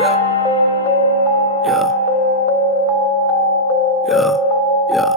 Yeah. Yeah. Yeah. Yeah.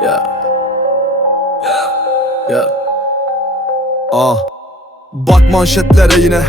Yeah. Yeah. Yeah. Oh. Bak manşetlere yine.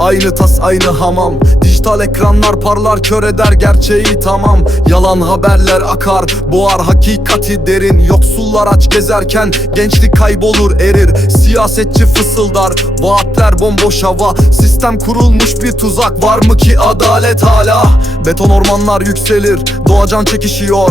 Aynı tas aynı hamam. Dijital ekranlar parlar kör eder gerçeği tamam. Yalan haberler akar boğar hakikati derin. Yoksullar aç gezerken gençlik kaybolur erir. Siyasetçi fısıldar vaatler bomboş hava. Sistem kurulmuş bir tuzak var mı ki adalet hala? Beton ormanlar yükselir doğacan çekişiyor.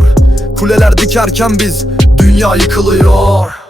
Kuleler dikerken biz dünya yıkılıyor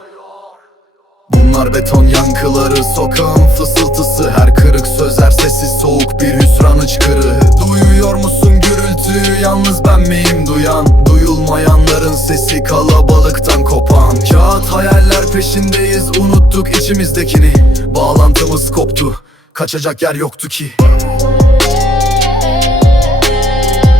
Bunlar beton yankıları Sokağın fısıltısı. Her kırık sözler sessiz soğuk bir hüsran hıçkırığı Duyuyor musun gürültüyü? Yalnız ben miyim duyan? Duyulmayanların sesi kalabalıktan kopan. Kağıt hayaller peşindeyiz unuttuk içimizdekini. Bağlantımız koptu kaçacak yer yoktu ki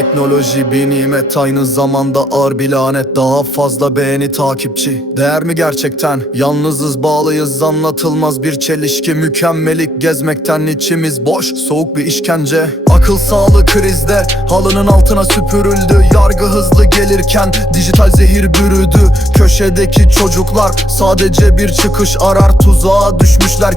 Teknoloji bir nimet aynı zamanda ağır bir lanet. Daha fazla beğeni takipçi. Değer mi gerçekten? Yalnızız bağlıyız anlatılmaz bir çelişki. Mükemmelik gezmekten içimiz boş Soğuk bir işkence. Akıl sağlığı krizde Halının altına süpürüldü. Yargı hızlı gelirken Dijital zehir bürüdü. Köşedeki çocuklar Sadece bir çıkış arar Tuzağa düşmüşler.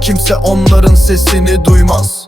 Kimse onların sesini duymaz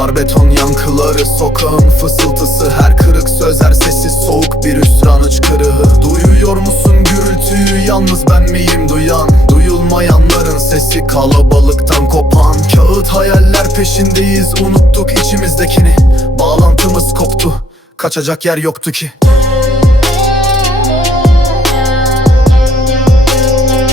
Bunlar beton yankıları Sokağın fısıltısı. Her kırık sözler sessiz soğuk bir hüsran hıçkırığı Duyuyor musun gürültüyü? Yalnız ben miyim duyan? Duyulmayanların sesi kalabalıktan kopan. Kağıt hayaller peşindeyiz unuttuk içimizdekini. Bağlantımız koptu kaçacak yer yoktu ki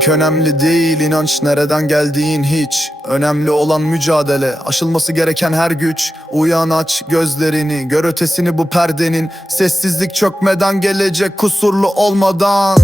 Renk önemli değil inanç nereden geldiğin hiç. Önemli olan mücadele aşılması gereken her güç. Uyan aç gözlerini gör ötesini bu perdenin. Sessizlik çökmeden gelecek kusurlu olmadan.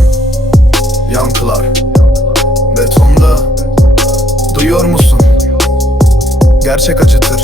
Yankılar betonda Duyuyor musun? Gerçek yüzleş